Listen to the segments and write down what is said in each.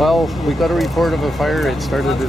Well, we got a report of a fire. It started the,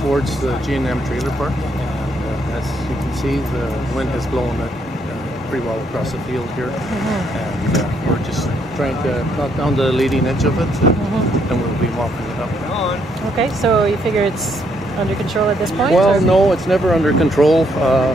towards the G&M trailer park. And uh, as you can see, the wind has blown it uh, pretty well across the field here. And uh, we're just trying to knock down the leading edge of it, and, and we'll be mopping it up. On. Okay, so you figure it's under control at this point? Well, or- no, it's never under control. Uh,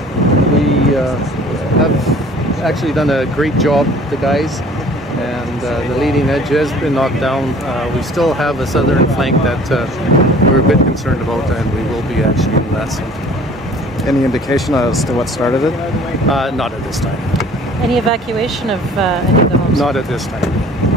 we uh, have actually done a great job, the guys, and uh, the leading edge has been knocked down. Uh, we still have a southern flank that uh, we're a bit concerned about, and we will be actually in that soon. Any indication as to what started it? Uh, not at this time. Any evacuation of uh, any of the homes? Not at this time.